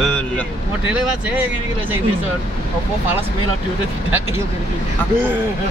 Lah, Modelnya wajah ngene iki lho sing desa. Apa falas melodi udah tidak yo ngene iki. Aku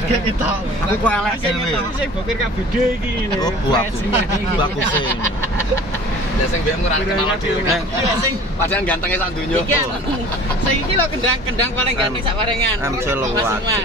Kayak kita. Aku kok elek Sing dhewe. kita sing bokir KBD iki ngene. oh aku. Bu aku sing. Ya sing BM kurang kenal dhewe. Iya sing Padahal gantengnya sak donya. iki sing iki lho kendang-kendang paling ganteng sak warengan. Selowat. Mas Umar.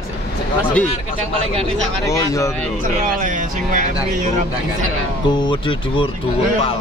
Mas Di. Kendang paling ganteng sak warengan. Oh, iya, gitu. Cerole sing WM iki yo ora bisa. Gede dhuwur dhuwur pal.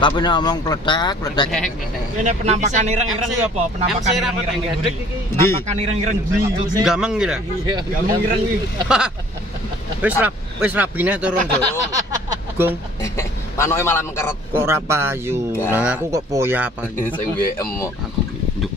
Tapi nek ngomong pledek, pledek. Ini penampakan ireng-ireng ya apa? Penampakan ireng-ireng Di. Penampakan ireng-ireng beli. Gameng iki lah. Gampang ireng iki. Wis rap, wis rapine turun, Jok. Gong, Panoke malah mengkeret. kok ora payu. Lah aku kok poya apa Sing BM mo. Aku nduk.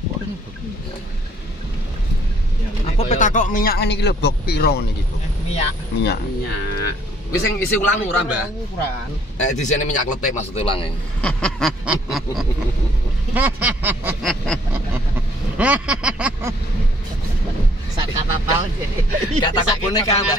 Aku petakok minyak ngene iki lho bok piro ngene iki, Bok? Minyak. Minyak. Minyak. Wis sing isi ulang murah, Mbah. Ukuran. Eh di sini minyak kletik maksud ulange. Sak kapal jadi. Gak boneka, Mbah.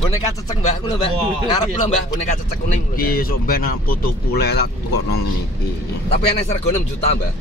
Boneka cecek, Mbah, aku lho, Mbah. Ngarep lho, Mbah, boneka cecek kuning lho. Iki sok ben foto kule tak tukokno ngene iki. Tapi sergone 6 juta, Mbah.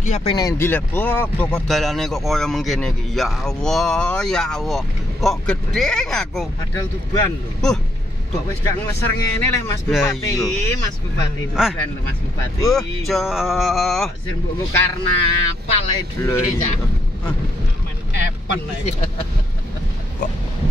Iki ape nendi lah, Bok? Bok dalane kok kaya mengkene iki. Ya Allah, ya Allah. Kok gede aku. Padahal tuban lho. Huh, Kok wis gak ngleser ngene leh Mas Bupati, iya. Mas Bupati Ah. tuban lho Mas Bupati. uh, cah. Sing mbok karnaval ae Lah, duwe cah. Men epen ae. Kok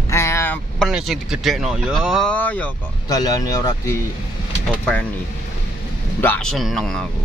empen sing digedhekno ya ya kok dalane ora di openi. Ndak seneng aku.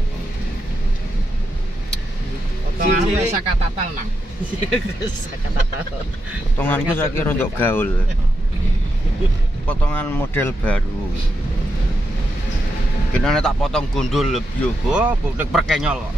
Potongan Siji. wis sakatatal nang. Sakatatal. Potonganku saiki rondok gaul. Potongan model baru. Kene tak potong gondol yo, oh, bukti perkenyol kok.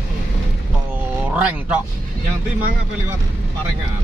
Tok. Yang timang apa lewat Parengan?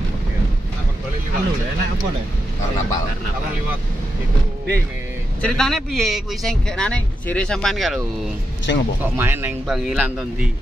Apa balik lewat? Anu enak apa lho? Karnaval. Apa lewat itu? Di. ini, Ceritane piye kuwi sing geknane jere sampean karo Sing apa? kok main neng Bangilan to ndi?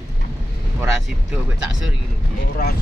Ora sido mek cak sur iki. Ora.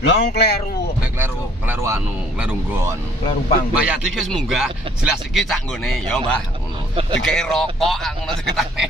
Lah wong kleru. Nek kleru, kleru anu, kleru nggon. Kleru Mbak panggung. Yati wis munggah, jelas iki cak nggone, ya Mbah, ngono. Dikei rokok ah, ngono ceritane.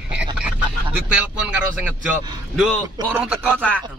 Ditelepon karo sing ngejob. Lho, urung teko, Cak.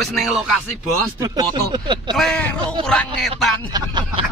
Wis ning lokasi, Bos, dipoto. Kleru kurang ngetan.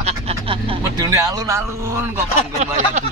Medune alun-alun kok panggung Mbak Yati.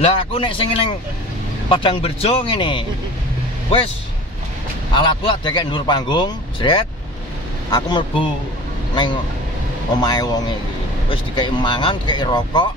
Lah aku nek sing ning Padang Berjo ngene. Wis alatku tak dekek ndur panggung, jret. Aku mlebu ning omahe wong iki. Wis dikei mangan, dikei rokok,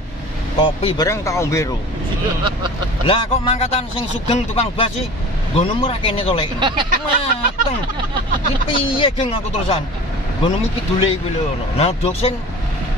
kopi bareng tak ombe ro. Lah kok mangkatan sing sugeng tukang bas iki nggonmu ra kene to lek. Mateng. Iki piye geng aku terusan. Nggonmu iki dule kuwi lho. Nah dosen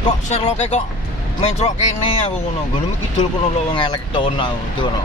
kok serloke kok mencrok kene aku ngono. Nggonmu kidul kono lho wong elektron aku ngono.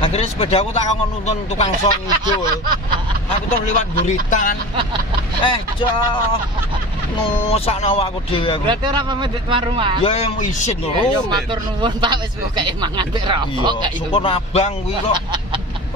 Akhirnya sepeda aku tak kongkon nuntun tukang son ngidul. Aku terus liwat buritan. Eh, cah. Ngosak awakku dhewe aku. Berarti ora pamit di rumah. Ya yang isin lho. Ya matur nuwun Pak wis pokoke mangan tek rokok Iya, kayak syukur abang kuwi kok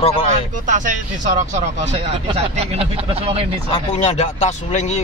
rokoke. Aku tasnya disorok-sorok sik ati-ati ngono kuwi terus wong ini. Aku nyandak tas suling iki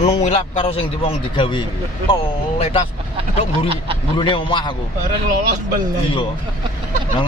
nungwilap karo sing di wong digawe. Oh, tas tok mburi mburine omah aku. bareng lolos belah. Iya. Nang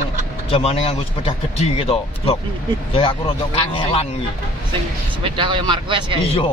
zamane nganggo sepeda gedhi gitu, blok. Jadi aku rada kangelan kuwi. Sing sepeda kaya Marquez kayak. Iya.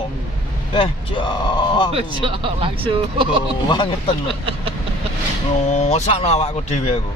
Eh, cah. Ojo, langsung. Bangeten. Ngosak awakku dhewe aku.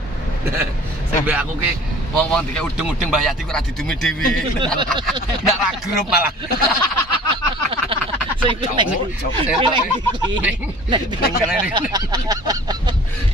Sing mbek aku ki wong-wong dikek udeng-udeng Mbak Yati kok ora didumi dhewe. Ndak ra grup malah. Sing ning ning iki. Ning kene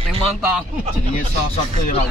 ning montong. Jenenge sosok kuwi ora.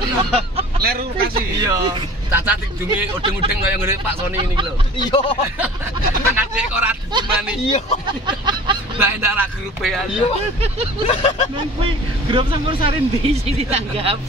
Leru kasih. Iya, cacat didumi udeng-udeng kaya ngene Pak Soni ini lho. Iya. Kadek kok ora didumani. Iya. Lah ndak ra grup ya. Nang kuwi grup sampur sari ndi sing ditanggap.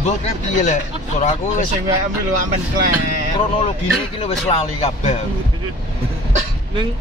Mbok kae piye lek? Ora aku wis Sing lho amen klek. kronologine iki wis lali kabeh. Ning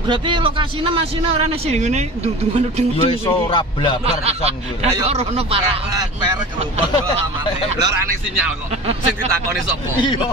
berarti lokasinya masih ora nek sing ngene ndung-dungan udeng Ya iso ora blabar pisan kuwi. Ayo Rono parah. Perek kok amate. Lha ora ana sinyal kok. Sing ditakoni sapa? Iya.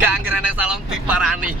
Gak anggere salon diparani.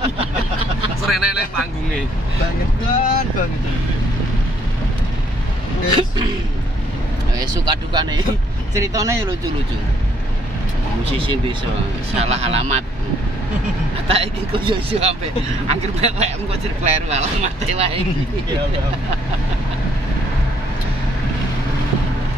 Serene le panggunge. Bangetan, bangetan. Wis Eh suka dukane ceritanya ya lucu-lucu. musisi bisa salah alamat Kata iki kok yo ampe akhir BWM kok jadi kleru alamat wae.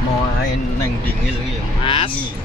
Mau main neng dingil iki. ya. Mas.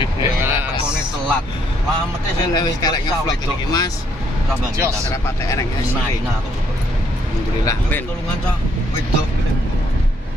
Tekone telat. Lamete sing wis karek ngevlog iki Mas. Tambah Jos ora patek eneng. Nah, nah. Alhamdulillah ben. Tulungan cok. Wedok.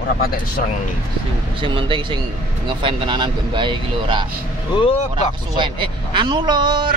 Ora patek srengi. Sing sing penting sing ngefan tenanan mbek Mbak iki lho ora Oh, ora kesuwen. Eh, anu lur.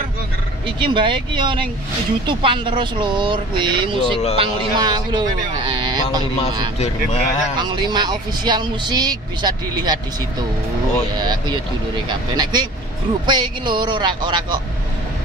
Iki Mbak iki yo ning YouTube-an terus lur kuwi musik. Panglima kuwi lho. Heeh, Panglima Sudirman. Panglima official musik bisa dilihat di situ. Oh, ya, aku ya dulure kabeh. Nek kuwi grupe iki lho ora ora kok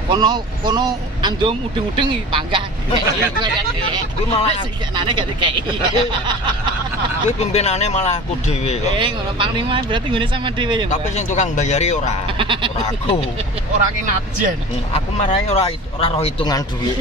kono kono andom udeng-udeng panggah. Kuwi malah nane gak dikei. kuwi pimpinane malah aku dhewe kok. Eh, ngono Panglima berarti ngene sama dhewe ya. Tapi sing tukang bayari ora, ora aku. ora ki najen. Hmm, Aku marahi ora ora roh hitungan duit.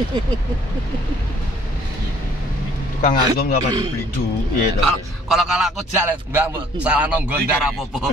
Tukang ngandung gak pasti beli duit ya Kalau kalau aku jalan mbak mbak salah nonggon darah popo.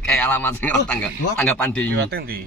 Kayak alamat sing ora tangga tanggapan Dewi. Di.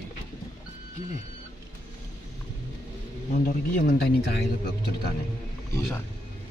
Motor iki yang ngenteni kae to Bab ceritane. Bisa.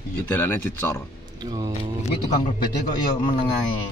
Iya dalane dicor. Oh. Kuwi tukang klebete kok ya menengae.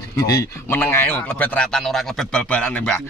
Meneng ae wong klebet ratan ora klebet bal-balan ya.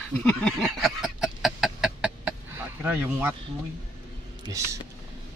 Tak kira ya muat kuwi. Wis.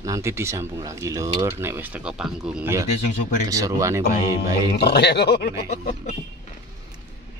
Nanti disambung lagi lur nek wis teko panggung ya. Nanti sing supir iki. Keseruane bae-bae.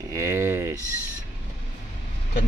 Yes. Kan